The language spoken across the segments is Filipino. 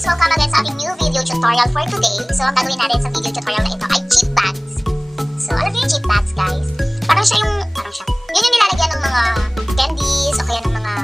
guys! Welcome again sa ating new video tutorial for today. So, ang gagawin natin sa video tutorial na ito ay cheap bags. So, alam niyo yung cheap bags, guys? Parang siya yung, parang siya. Yun yung nilalagyan ng mga candies o kaya ng mga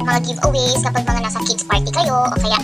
mga giveaways kapag mga nasa kids party kayo o kaya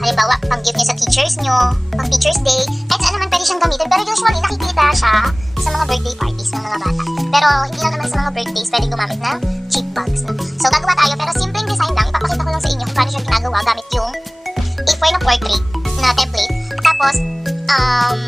halimbawa, pang gift niyo sa teachers niyo, pang teachers day, kahit saan naman pwede siyang gamitin. Pero usually, nakikita siya sa mga birthday parties ng mga bata. Pero hindi lang naman sa mga birthdays pwede gumamit ng cheap bags. So, gagawa tayo, pero simpleng A4 na portrait na template. Tapos, um,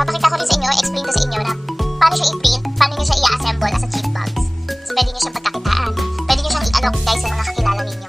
papakita ko rin sa inyo, explain ko sa inyo na paano siya i-print, paano nyo siya i-assemble as a cheap bags. So, pwede nyo siyang pagkakitaan. Pwede nyo siyang i-alok guys sa mga kakilala ninyo.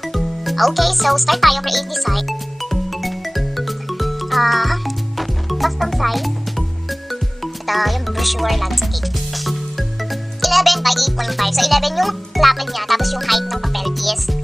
Okay, so start tayo, create design. Ah, custom size. Ito, yung brochure landscape. 11 by 8.5. So, 11 yung lapad niya, tapos yung height ng papel is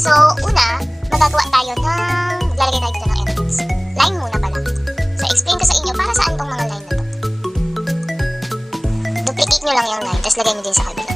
so una, magagawa tayo ng, lalagay tayo dito ng elements. Line muna pala. So, explain ko sa inyo, para saan tong mga line na to? Duplicate nyo lang yung line, tapos lagay nyo din sa kabila.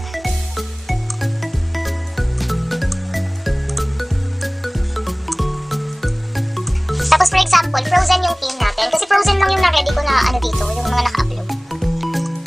Tapos for example, frozen yung theme natin. Kasi frozen lang yung na-ready ko na ano dito, yung mga naka-upload.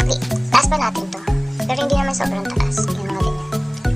Okay, taas ba natin to? Pero hindi naman sobrang taas. Yung mga ganyan.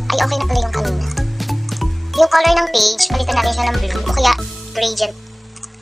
Ay, okay na pala yung kanina. Yung color ng page, palitan natin siya ng blue. O kaya, gradient.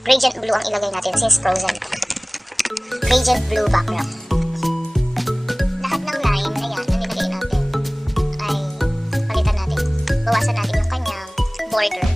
Gradient blue ang ilagay natin since frozen. Gradient blue background. Lahat ng line, ayan, na nilagay natin, ay palitan natin. Bawasan natin yung kanyang border.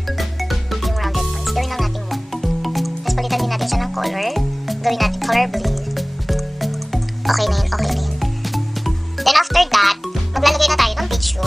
Yung rounded points. Gawin lang natin one. Tapos palitan din natin siya ng color. Gawin natin color blue. Okay na yun, okay na yun. Then after that, maglalagay na tayo ng picture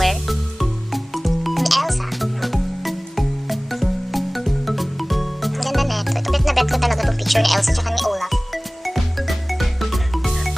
picture ni Elsa tsaka ni Olaf.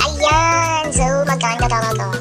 Ayan! So, maganda talaga.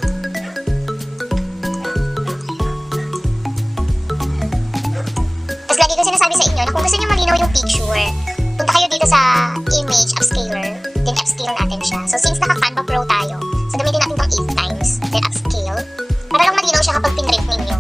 Tapos lagi ko sinasabi sa inyo na kung gusto niyo malinaw yung picture, punta kayo dito sa image upscaler, then upscale natin siya. So since naka Canva Pro tayo, so gamitin natin itong 8 times, then upscale, para lang malinaw siya kapag pinrint ninyo.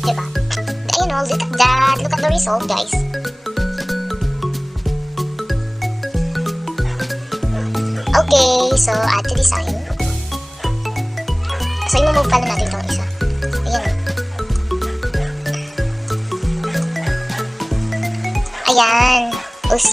Diba? Ayun o, look at that. Look at the result, guys. Okay, so add to design. So, i-move pala natin itong isa. Ayan. Ayan. OC.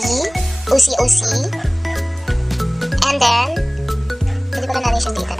OC, OC. And then, pwede pala natin siyang dito.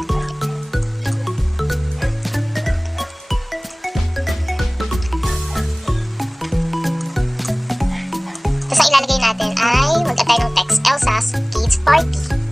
Tapos ang ilalagay natin ay mag tayo ng text Elsa's Kids Party.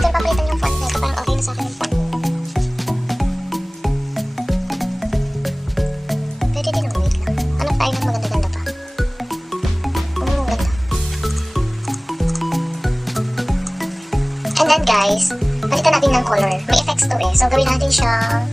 Ko napapalitan yung font na ito. Parang okay na sa akin yung font. Pwede din ang wait lang. Hanap tayo ng maganda-ganda pa. Oo, ganda. And then guys, palitan natin ng color. May effects to eh. So gawin natin siyang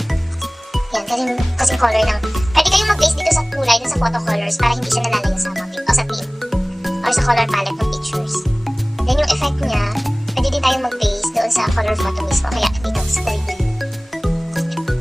yan, kasi kasing color ng pwede kayong mag-base dito sa kulay dun sa photo colors para hindi siya nalalayo sa mga o sa theme or sa color palette mag-base doon sa color photo mismo. Kaya dito sa kulay blue.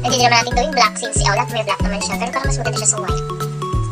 Pwede naman natin gawing black since si Olaf may black naman siya. Pero parang mas maganda siya sa white.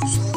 See?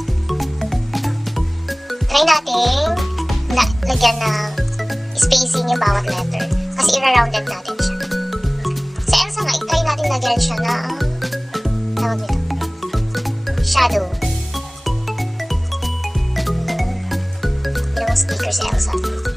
Try natin na lagyan ng spacing yung bawat letter. Kasi ira-rounded natin siya. Sa Elsa nga, i-try natin lagyan siya ng tawag nito. Shadow. Yung sticker si. Elsa.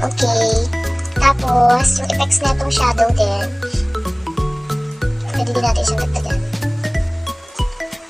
Okay. Tapos, yung effects na itong shadow din, pwede din natin siyang dagdagan.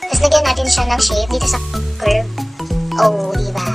Tapos lagyan natin siya ng shape dito sa curve. Oh, di ba?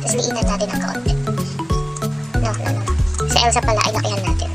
Tapos liinan natin ng kaunti. No, no, no. Sa Elsa pala ay lakihan natin.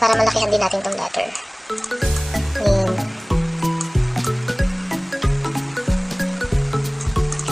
Para malakihan din natin tong letter.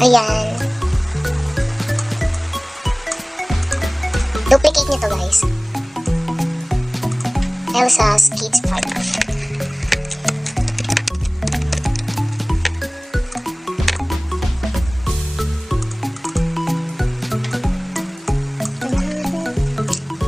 Ayan. Duplicate nyo to guys. Elsa's Kids Park.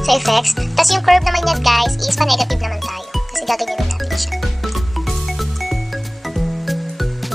sa effects. Tapos yung curve naman yan guys is pa-negative naman tayo. Kasi gaganyanin natin siya.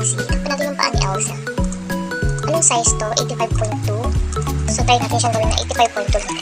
See, takpan natin yung paa ni Elsa. Anong size to? 85.2. So try natin siyang gawin na 85.2 lang.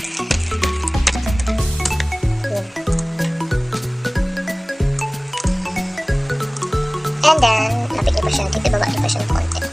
And then, lapit niyo pa siya. Titibaba niyo pa siya ng konti.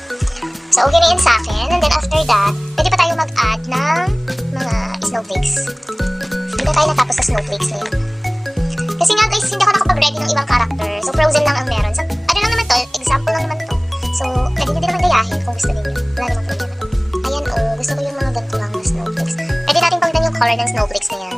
So, okay na yun sa akin. And then after that, pwede pa tayo mag-add ng mga snowflakes. Hindi tayo natapos sa snowflakes na yun. Kasi nga guys, hindi ako nakapag-ready ng ibang character. So, frozen lang ang meron. So, ano lang naman to, example lang naman to. So, pwede nyo din naman gayahin kung gusto niyo. Color ng snowflakes na yan.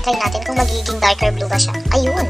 Try natin kung magiging darker blue ba siya. Ayun!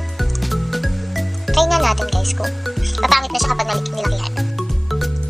Try nga natin guys kung papangit na siya kapag nilakihan.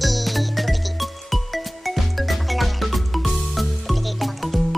I-duplicate. Okay lang yan. Duplicate lang ganyan.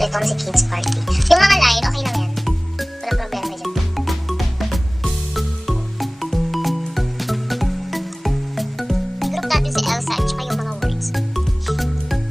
Itong si Kids Party. Yung mga line, okay lang yan. Walang problema dyan. I-group natin si Elsa at yung mga words.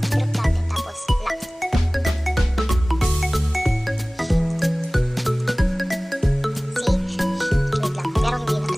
I-group natin, tapos lock. See? Wait lang, pero hindi na.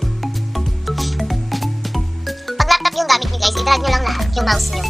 Pag laptop yung gamit nyo guys, i-drag nyo lang lahat yung mouse nyo.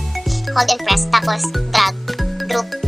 Hold and press, tapos drag, group.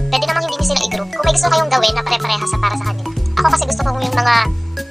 Nyo sila i-group. Kung may gusto kayong gawin na pare-pareha sa para sa kanila. Ako kasi gusto kong yung mga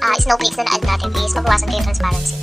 ah, snowflakes na na-add natin is mabawasan kayo yung transparency.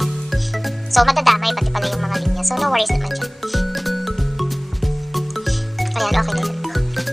So, madadamay pati pala yung mga linya. So, no worries naman dyan. Ayan, okay na yun.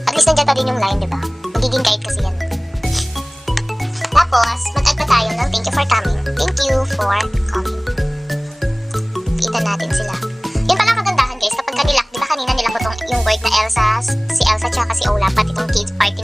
At least nandiyan pa din yung line, di ba? Magiging guide kasi yan. Tapos,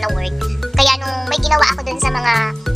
na word. Kaya nung may ginawa ako dun sa mga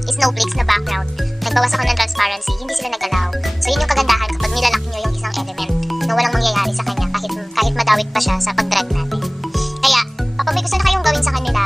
snowflakes na background, nagbawas ako ng transparency, hindi sila nagalaw. So yun yung kagandahan kapag nilalak nyo yung isang element na walang mangyayari sa kanya kahit kahit madawit pa siya sa pag-drag natin. Kaya, kapag may gusto na kayong gawin sa kanila,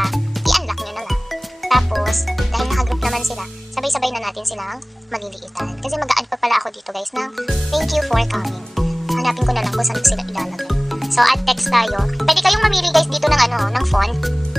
i-unlock nyo na lang. Tapos, dahil nakagroup naman sila, sabay-sabay na natin silang maliliitan. Kasi mag-add pa pala ako dito guys ng thank you for coming. Hanapin ko na lang kung saan ko sila ilalagay. So, add text tayo. Pwede kayong mamili guys dito ng ano, ng font.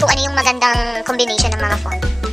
Kung ano yung magandang combination ng mga font.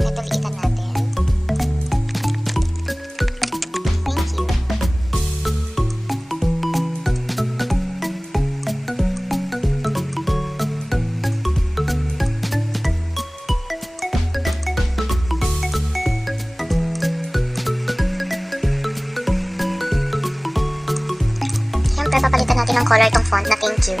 Siyempre, papalitan natin ng color tong font na thank you.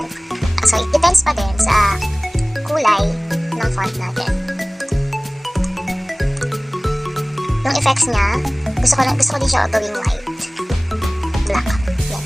So, it depends pa din sa kulay ng font natin. Yung effects niya, gusto ko, lang, gusto ko din siya gawing white. Black. Yan.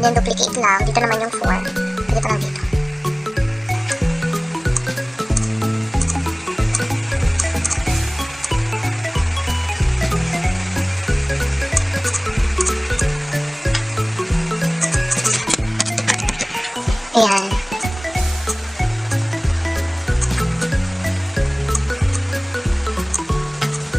Then, duplicate lang. Dito naman yung 4. Pwede ko lang dito.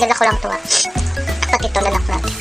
Ilalak ko lang to ah. Pag ito, lalak natin.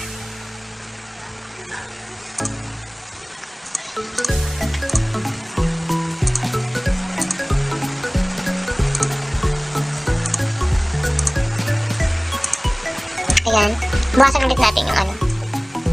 Ayan. Bukasan ulit natin yung ano.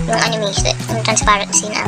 Yung animation. Yung transparency na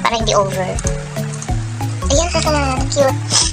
para hindi over. Ayan, cute.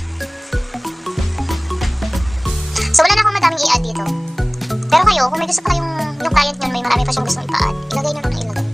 Kayo, kung may gusto pa kayong, yung client nyo, may marami pa siyang gustong ipaan, ilagay nyo na ilagay.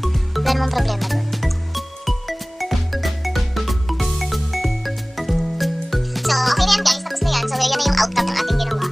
Wala namang problema doon. So, okay na yan guys. Tapos na yan. So, yan na yung outcome ng ating ginawa.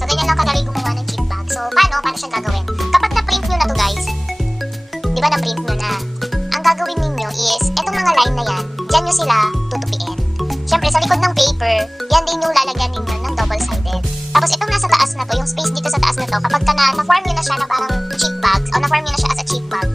So, ganyan lang kadali gumawa ng chip bag. So, paano? Paano siya gagawin? Kapag na-print nyo na to guys, di ba na-print nyo na? Ang gagawin ninyo is, etong mga line na yan, dyan nyo sila tutupiin. Siyempre, sa likod ng paper, yan din yung lalagyan ninyo to, kapag ka na, na-form nyo na siya na parang chip bag, o na-form nyo na siya as a chip bag,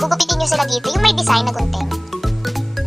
gugupitin nyo sila dito, yung may design na gunting.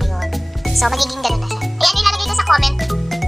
Ayun. So, magiging ganun na siya. Kaya nilalagay ko sa comment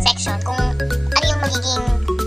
section kung ano yung magiging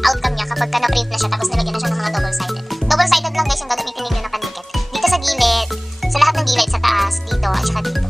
outcome niya kapag ka na-print na siya tapos nilagyan na siya ng mga double-sided. Double-sided lang guys yung gagamitin ninyo na pandikit. Dito sa gilid, sa lahat ng gilid, sa taas, dito, at saka dito.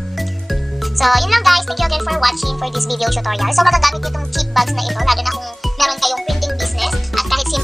So, yun lang guys. Thank you again for watching for this video tutorial. So, magagamit itong cheap bags na ito, lalo na kung meron kayong printing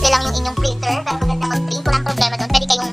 simple lang yung inyong printer, pero maganda mag-print, walang problema doon. Pwede kayong,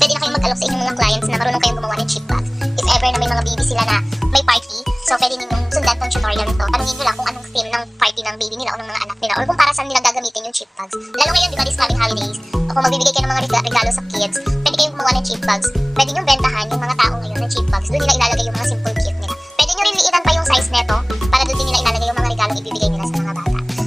pwede na kayong mag-alok sa inyong mga clients na marunong kayong gumawa ng cheap bags. If ever na may mga baby sila na may party, so pwede ninyong sundan tong tutorial nito. Tanungin nyo lang kung anong theme ng party ng baby nila o ng mga anak nila or kung para saan nila gagamitin yung cheap bags. Lalo ngayon, di ba, this coming holidays, o kung magbibigay kayo ng mga rega- regalo sa kids, pwede kayong gumawa ng cheap bags. Pwede nyo bentahan yung mga tao ngayon ng cheap bags. Doon nila ilalagay yung mga simple gift nila. Pwede nyo rin liitan pa yung size neto para doon din nila ilalagay yung mga regalo ibibigay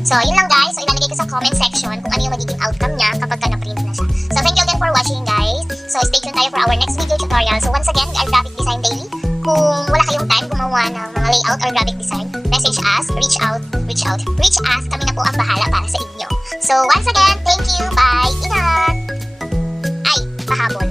So, yun lang guys. So, ilalagay ko sa comment section kung ano yung magiging outcome niya kapag ka na-print na siya. So, thank you again for watching guys. So, stay tuned tayo for our next video tutorial. So, once again, we are Graphic Design Daily. Kung wala kayong time gumawa ng mga layout or graphic design, message us, reach out, reach out, reach us. Kami na po ang bahala para sa inyo. So, once again, thank you. Bye. Ingat. Ay, pahabol.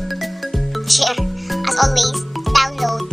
Share. As always, download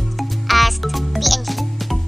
as PNG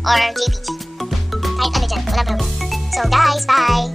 or JPG. Kahit ano dyan, wala problem. So guys, bye.